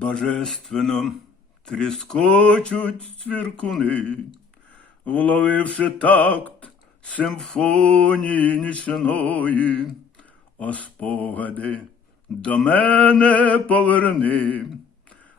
Божественно тріскочуть цвіркуни, вловивши такт симфонії нічної, о спогади до мене поверни,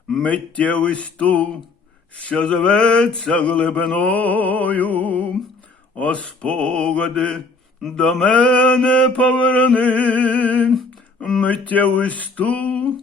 миттєвість ту, що зветься глибиною, о спогади до мене поверни, миттєвість ту,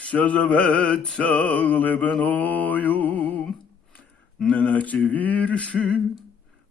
що зветься глибиною, неначе вірші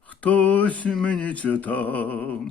хтось мені читав,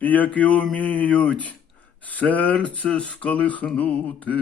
які вміють серце сколихнути,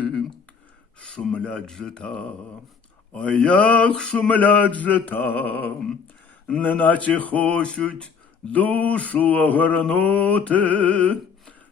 шумлять жита, а як шумлять жита, неначе хочуть душу огорнути,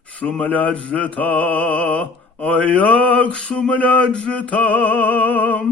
шумлять жита, а як шумлять жита,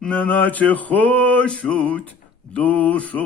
неначе хочуть душу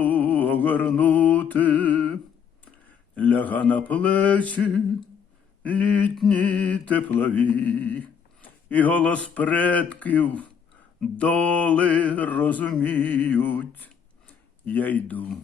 огорнути, ляга на плечі літні теплові, і голос предків доли розуміють. Я йду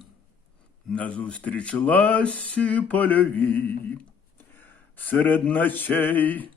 назустріч ласі польовій, серед ночей,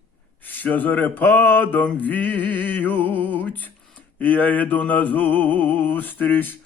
що зорепадом віють, я йду назустріч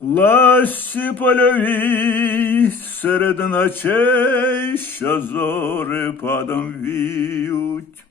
ласі польовій, серед ночей, що зорепадом віють.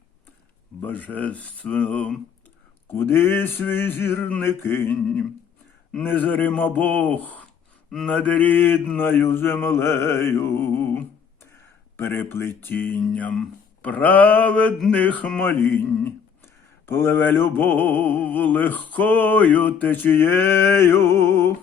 Божественно, куди свій зір не кинь, незрима Бог над рідною землею, переплетінням праведних молінь, пливе любов легкою течією,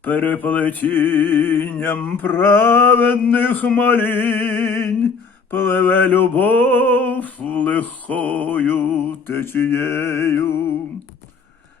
переплетінням праведних молінь, пливе любов легкою течією,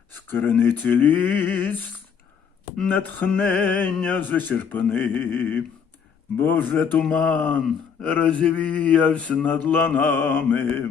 з криниці ліс натхнення зачерпни, бо вже туман розвіявся над ланами,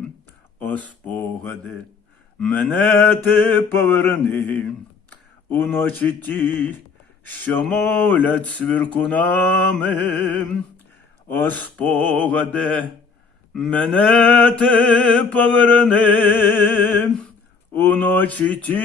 о спогади, мене ти поверни. Уночі ті, що мовлять свіркунами, о спогади, мене ти поверни. Уночі ті,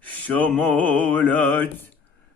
що мовлять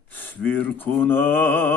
свіркунами.